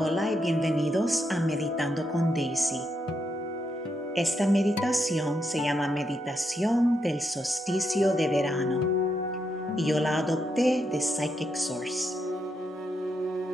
Hola y bienvenidos a Meditando con Daisy. Esta meditación se llama Meditación del Solsticio de Verano y yo la adopté de Psychic Source.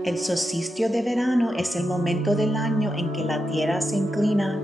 El solsticio de verano es el momento del año en que la Tierra se inclina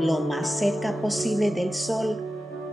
lo más cerca posible del Sol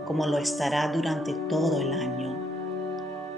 como lo estará durante todo el año.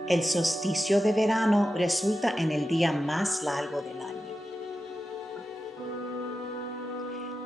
El solsticio de verano resulta en el día más largo del año.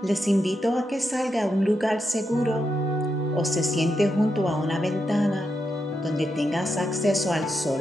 Les invito a que salga a un lugar seguro o se siente junto a una ventana donde tengas acceso al sol.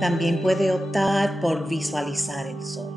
También puede optar por visualizar el sol.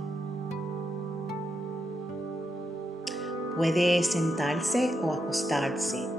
Puede sentarse o acostarse.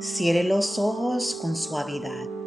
Cierre los ojos con suavidad.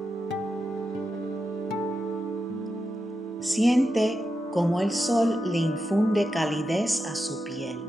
Siente cómo el sol le infunde calidez a su piel.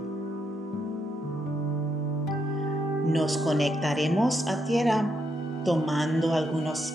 Nos conectaremos a tierra tomando algunas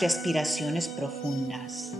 respiraciones profundas.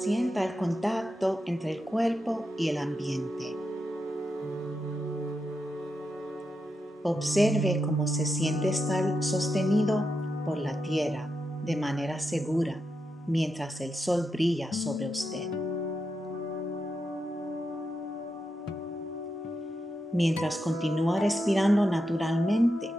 Sienta el contacto entre el cuerpo y el ambiente. Observe cómo se siente estar sostenido por la tierra de manera segura mientras el sol brilla sobre usted. Mientras continúa respirando naturalmente,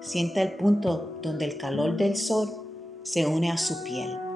sienta el punto donde el calor del sol se une a su piel.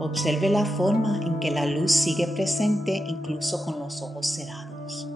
Observe la forma en que la luz sigue presente incluso con los ojos cerrados.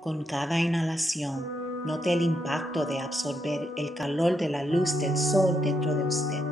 Con cada inhalación, note el impacto de absorber el calor de la luz del sol dentro de usted.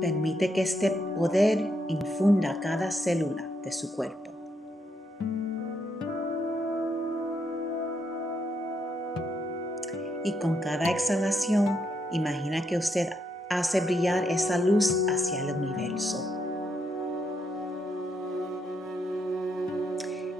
Permite que este poder infunda cada célula de su cuerpo. Y con cada exhalación imagina que usted hace brillar esa luz hacia el universo.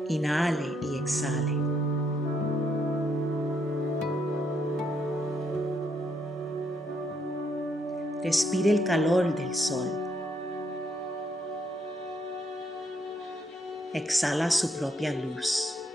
Inhale y exhale. Respire el calor del sol. Exhala su propia luz.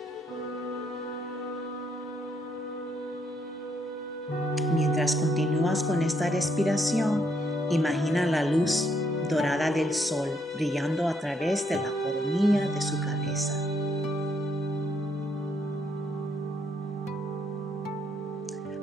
Mientras continúas con esta respiración, imagina la luz dorada del sol brillando a través de la coronilla de su cabeza.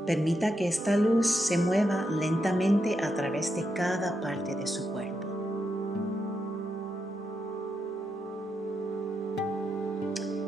Permita que esta luz se mueva lentamente a través de cada parte de su cuerpo.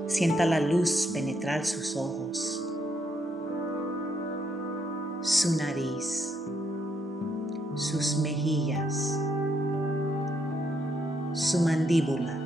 Sienta la luz penetrar sus ojos su nariz, sus mejillas, su mandíbula,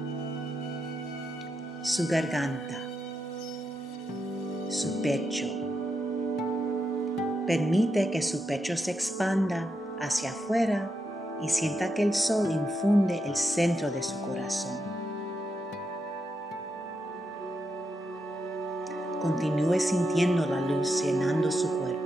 su garganta, su pecho. Permite que su pecho se expanda hacia afuera y sienta que el sol infunde el centro de su corazón. Continúe sintiendo la luz llenando su cuerpo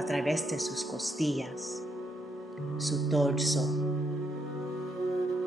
a través de sus costillas, su torso,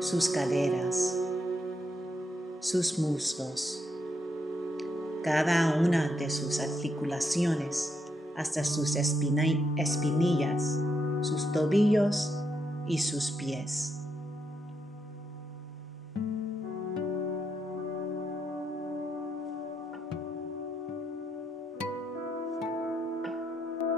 sus caderas, sus muslos, cada una de sus articulaciones hasta sus espinillas, sus tobillos y sus pies.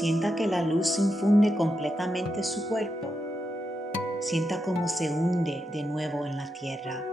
Sienta que la luz infunde completamente su cuerpo, sienta cómo se hunde de nuevo en la tierra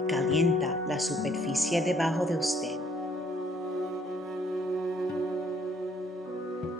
y calienta la superficie debajo de usted.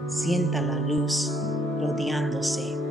Sienta la luz rodeándose.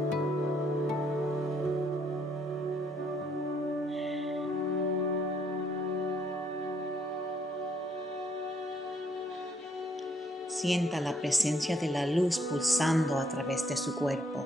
Sienta la presencia de la luz pulsando a través de su cuerpo.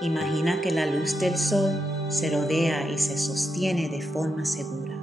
Imagina que la luz del sol se rodea y se sostiene de forma segura.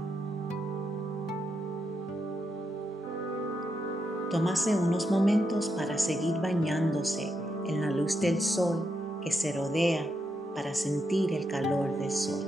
Tómase unos momentos para seguir bañándose en la luz del sol que se rodea para sentir el calor del sol.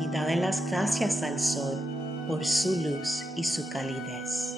Y dale las gracias al sol por su luz y su calidez.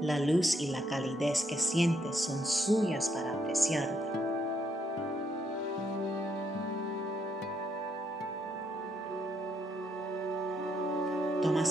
La luz y la calidez que sientes son suyas para apreciarla.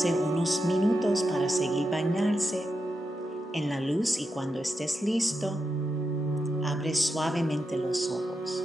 Unos minutos para seguir bañarse en la luz y cuando estés listo, abre suavemente los ojos.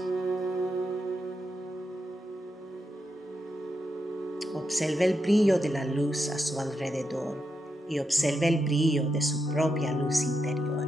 Observe el brillo de la luz a su alrededor y observe el brillo de su propia luz interior.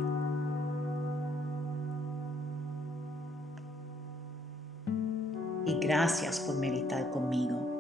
Y gracias por meditar conmigo.